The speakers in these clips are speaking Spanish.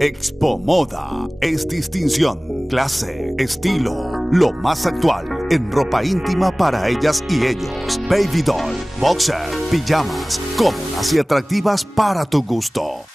Expo Moda es distinción, clase, estilo, lo más actual en ropa íntima para ellas y ellos. Baby doll, boxer, pijamas, cómodas y atractivas para tu gusto.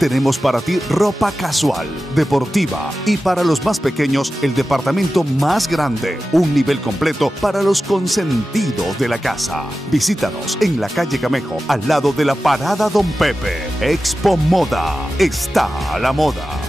Tenemos para ti ropa casual, deportiva y para los más pequeños el departamento más grande, un nivel completo para los consentidos de la casa. Visítanos en la calle Camejo, al lado de la parada Don Pepe. Expo Moda. Está a la moda.